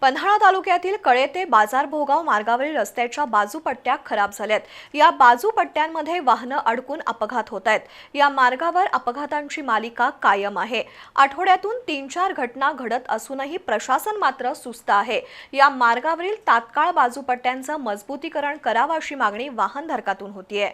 पन्हाळा तालुक्यातील कळे ते बाजार भोगाव मार्गावरील रस्त्याच्या बाजूपट्ट्या खराब झाल्यात. या बाजूपट्ट्यांमध्ये वाहनं अडकून अपघात होत आहेत. या मार्गावर अपघातांची मालिका कायम आहे. आठवड्यातून तीन चार घटना घडत असूनही प्रशासन मात्र सुस्त आहे. या मार्गावरील तात्काळ बाजूपट्ट्यांचं मजबूतीकरण करावं अशी मागणी वाहनधारकातून होतीये.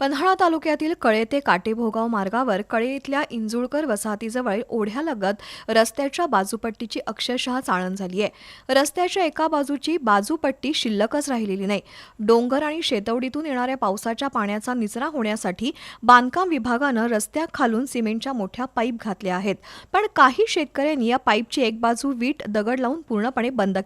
पन्हाळा तालुक्यातील कळे ते काटेभोगाव मार्गावर कळे इथल्या इंजुळकर वसाहतीजवळ ओढ्यालगत रस्त्याच्या बाजूपट्टीची अक्षरशः चाळण झाली आहे. रस्त्याच्या एका बाजूची बाजूपट्टी शिल्लकच राहिलेली नाही. डोंगर आणि शेतवडीतून येणाऱ्या पावसाच्या पाण्याचा निचरा होण्यासाठी बांधकाम विभागानं रस्त्याखालून सिमेंटच्या मोठ्या पाईप घातल्या आहेत. पण काही शेतकऱ्यांनी या पाईपची एक बाजू वीट दगड लावून पूर्णपणे बंद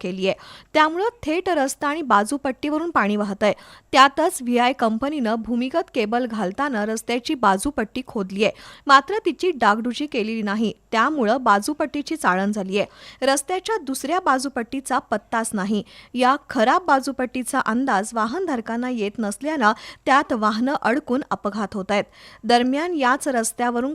केली आहे. त्यामुळं थेट रस्ता आणि बाजूपट्टीवरून पाणी वाहत आहे त्यातच व्ही आय कंपनीनं भूमिगत केबल घालताना रस्त्याची बाजूपट्टी खोदली आहे मात्र तिची डागडुजी केलेली नाही. त्यामुळं बाजूपट्टीची चाळण झाली आहे रस्त्याच्या दुसऱ्या बाजूपट्टीचा पत्ताच नाही. या खराब बाजूपट्टीचा अंदाज वाहनधारकांना येत नसल्यानं त्यात वाहनं अडकून अपघात होत आहेत दरम्यान याच रस्त्यावरून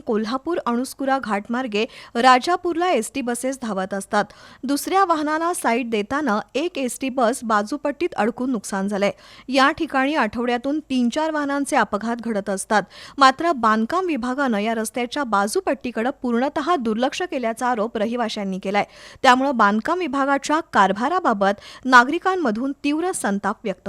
कोल्हापूर अणुस्कुरा घाटमार्गे राजापूरला एसटी बसेस धावत असतात. दुसऱ्या वाहनाला साईड देताना एक एसटी बस बाजूपट्टीत अडकून नुकसान झालंय. या ठिकाणी आठवड्यातून तीन चार वाहनांचे अपघात घडत असतात. मात्र बांधकाम विभागानं या रस्त्याच्या बाजूपट्टीकडे पूर्णतः दुर्लक्ष केल्याचा आरोप रहिवाशांनी केलाय. त्यामुळे बांधकाम विभागाच्या कारभाराबाबत नागरिकांमधून तीव्र संताप व्यक्त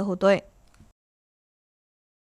होतोय.